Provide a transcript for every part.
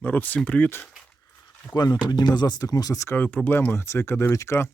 Народ, всім привіт. Буквально три дні назад стикнувся з цікавою проблемою. Це К9К.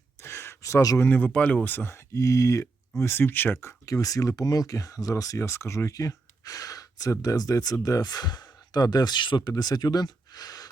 Всажовий не випалювався і висів чек. Які висіли помилки. Зараз я скажу які. Це де, здається, DF. Та DF 651.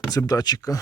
Це датчика.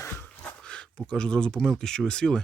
Покажу зразу помилки, що висіли.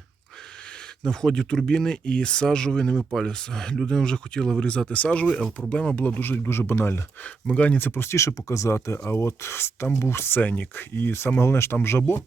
На вході турбіни і сажовий не випалювався. Людина вже хотіла вирізати сажовий, але проблема була дуже дуже банальна. В Мегані це простіше показати, а от там був сценік. І саме головне, що там жабо,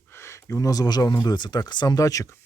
і воно заважало нам дивитися. Так, сам датчик.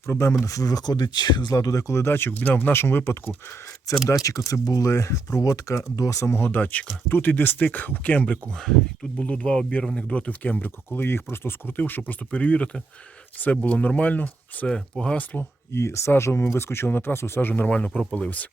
Проблема виходить з ладу деколи датчик. В нашому випадку це датчик, це була проводка до самого датчика. Тут іде стик в кембрику. Тут було два обірваних дроти в кембрику. Коли я їх просто скрутив, щоб просто перевірити, все було нормально, все погасло. І сажею ми вискочили на трасу, сажею нормально пропалився.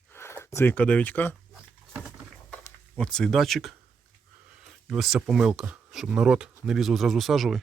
Це К9К. Оцей датчик. І ось ця помилка, щоб народ не різав зразу сажовий.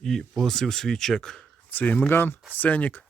І погасив свій чек. Це Меган, Сценік,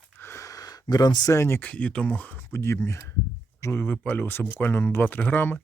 Гранд Сценік і тому подібні. Випалювався буквально на 2-3 грами.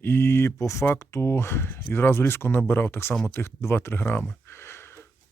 І по факту відразу різко набирав так само тих 2-3 грами.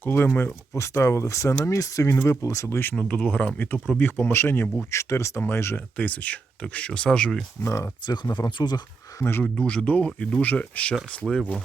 Коли ми поставили все на місце, він випалився лично до 2 грам. І то пробіг по машині був 400 майже тисяч. Так що сажеві на цих на французах вони живуть дуже довго і дуже щасливо.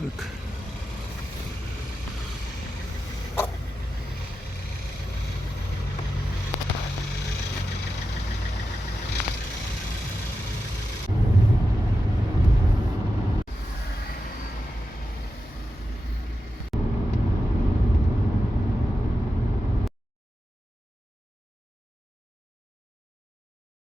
Так.